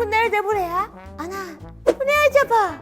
nerede buraya? Ana bu ne acaba?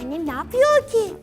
Annem ne yapıyor ki?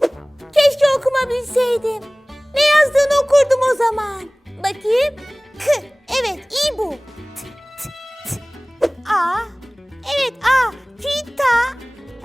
Keşke okuma bilseydim. Ne yazdığını okurdum o zaman. Bakayım. K. Evet iyi bu. T, t, t. A. Evet A. Kita.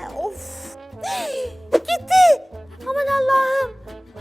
E, Of. Gitti. Aman Allah'ım.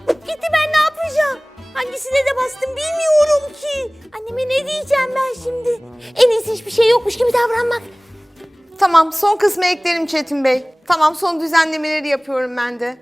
Gitti ben ne yapacağım? Hangisine de bastım bilmiyorum ki. Anneme ne diyeceğim ben şimdi? En iyisi hiçbir şey yokmuş gibi davranmak. Tamam son kısmı eklerim Çetin Bey. Tamam son düzenlemeleri yapıyorum ben de.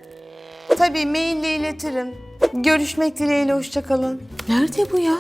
Tabii maille iletirim. Görüşmek dileğiyle hoşçakalın. Nerede bu ya?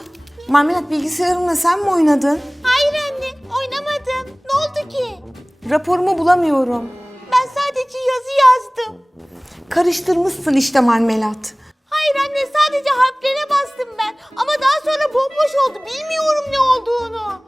Marmelat bilgisayarımla sen mi oynadın? Hayır anne oynamadım. Ne oldu ki? Raporumu bulamıyorum. Ben sadece yazı yazdım. Karıştırmışsın işte Marmelat. Hayır anne sadece harflere bastım ben. Ama daha sonra bomboş oldu. Bilmiyorum ne olduğunu.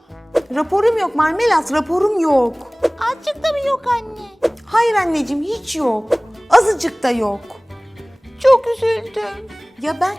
Raporum yok Marmelat, raporum yok. Azıcık da mı yok anne? Hayır anneciğim hiç yok. Azıcık da yok. Çok üzüldüm. Ya ben?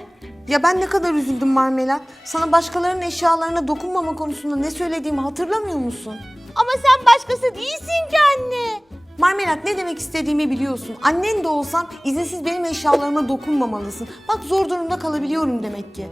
Ya ben ne kadar üzüldüm Marmelat. Sana başkalarının eşyalarına dokunmama konusunda ne söylediğimi hatırlamıyor musun? Ama sen başkası değilsin ki anne. Marmelat ne demek istediğimi biliyorsun. Annen de olsam izinsiz benim eşyalarıma dokunmamalısın. Bak zor durumda kalabiliyorum demek ki.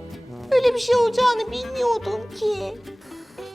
Öyle bir şey olacağını bilmiyordum ki.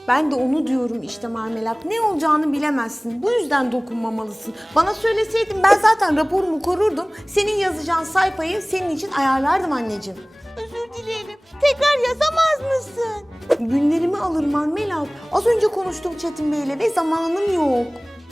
Ben de onu diyorum işte Marmelat. Ne olacağını bilemezsin. Bu yüzden dokunmamalısın. Bana söyleseydin ben zaten raporumu korurdum. Senin yazacağın sayfayı senin için ayarlardım anneciğim. Özür dilerim. Tekrar yazamaz mısın? Günlerimi alır Marmelat. Az önce konuştum Çetin Bey'le ve zamanım yok.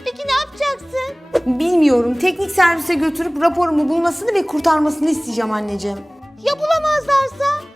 Peki ne yapacaksın? Bilmiyorum. Teknik servise götürüp raporumu bulmasını ve kurtarmasını isteyeceğim anneciğim. Ya bulamazlarsa?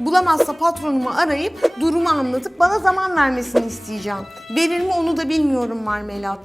Bulamazsa patronumu arayıp durumu anlatıp bana zaman vermesini isteyeceğim. Verir mi onu da bilmiyorum Marmelat.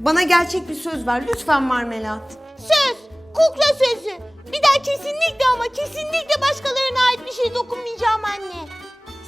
Bana gerçek bir söz ver lütfen Marmelat. Söz. Kukla sözü. Bir daha kesinlikle ama kesinlikle başkalarına ait bir şey dokunmayacağım anne.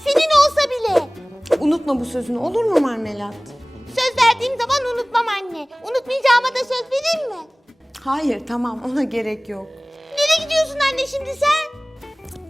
Senin olsa bile. Unutma bu sözünü olur mu Marmelat? Söz verdiğim zaman unutmam anne. Unutmayacağıma da söz vereyim mi? Hayır tamam ona gerek yok. Nereye gidiyorsun anne şimdi sen?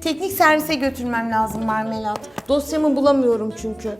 Teknik servise götürmem lazım Marmelat. Dosyamı bulamıyorum çünkü.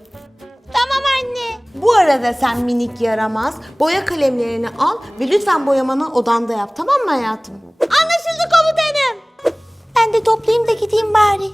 Tamam anne. Bu arada sen minik yaramaz boya kalemlerini al ve lütfen boyamanı odanda yap tamam mı hayatım? Anlaşıldı komutanım. Ben de toplayayım da gideyim bari.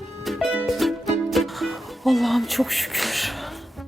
Allah'ım çok şükür.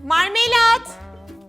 Marmelat.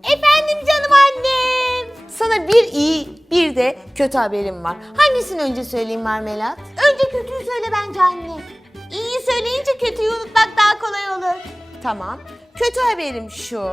Efendim canım annem. Sana bir iyi bir de kötü haberim var. Hangisini önce söyleyeyim Marmelat? Önce kötüyü söyle bence anne. İyiyi söyleyince kötüyü unutmak daha kolay olur. Tamam. Kötü haberim şu.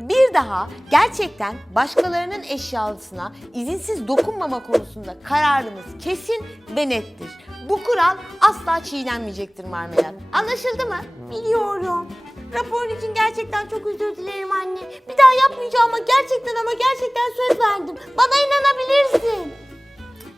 Bir daha gerçekten başkalarının eşyasına izinsiz dokunmama konusunda kararımız kesin ve nettir. Bu kural asla çiğnenmeyecektir Marmelat. Anlaşıldı mı? Biliyorum. Raporun için gerçekten çok özür dilerim anne. Bir daha yapmayacağım ama gerçekten ama gerçekten söz verdim. Bana inanabilirsin.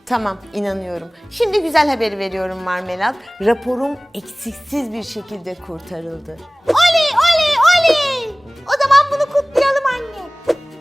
Tamam, inanıyorum. Şimdi güzel haberi veriyorum Marmelat. Raporum eksiksiz bir şekilde kurtarıldı. Oley oley oley. O zaman bunu kutlayalım anne.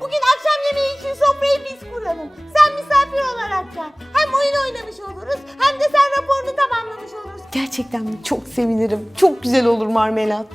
Bugün akşam yemeği için sofrayı biz kuralım. Sen misafir olarak gel. Hem oyun oynamış oluruz hem de sen raporunu tamamlamış olursun. Gerçekten mi? Çok sevinirim. Çok güzel olur Marmelat.